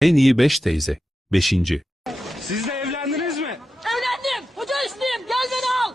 En iyi 5 teyze. 5. Siz de evlendiniz mi? Evlendim. Hoca üstüyüm. Gel beni al.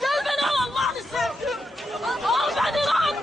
Gel beni al Allah'ını sevdim. Al beni lan.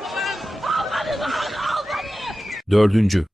Al beni lan. Al beni. 4.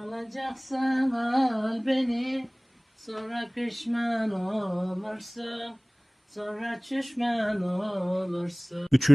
Alacaksan al beni, sonra pişman olursun, sonra düşman olursun. 3.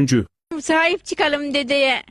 Sahip çıkalım dedeye.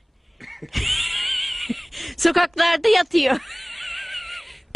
Sokaklarda yatıyor.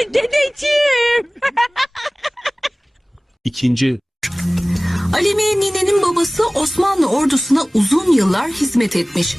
Dedeciğim. 2. Alime Nine'nin babası Osmanlı ordusuna uzun yıllar hizmet etmiş.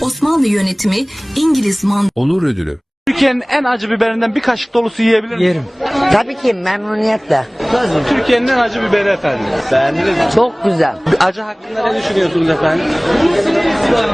Osmanlı yönetimi İngiliz Onur ödülü. Türkiye'nin en acı biberinden bir kaşık dolusu yiyebilir miyim? Yerim. Tabii ki memnuniyetle. Söz mü? Türkiye'nin en acı biberi efendim. Beğendiniz mi? Çok güzel. Acı hakkında ne düşünüyorsunuz efendim?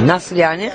Nasıl yani?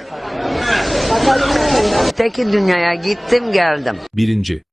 Teki dünyaya gittim geldim. 1.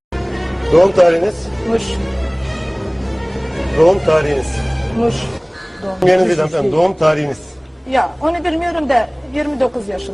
Doğum tarihiniz? Muş. Doğum tarihiniz? Muş. Doğum. Doğum tarihiniz? Ya onu bilmiyorum da 29 yaşında.